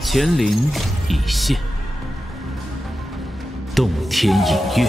乾陵已现，洞天隐月，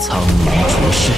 苍龙逐世。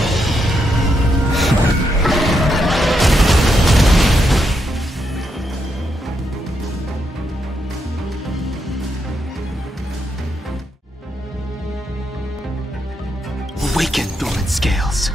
Awaken, dormant scales.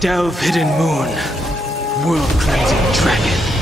Delve hidden moon. World cleansing dragon. “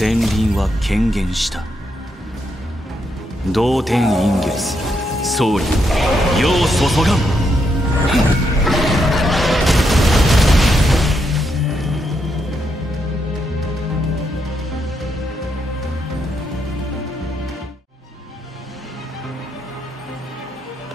戦輪は権限した同天陰月総理世を注がん“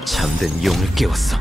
참된 용을 깨웠어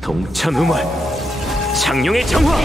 동천 음월 장룡의 정화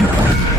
Thank.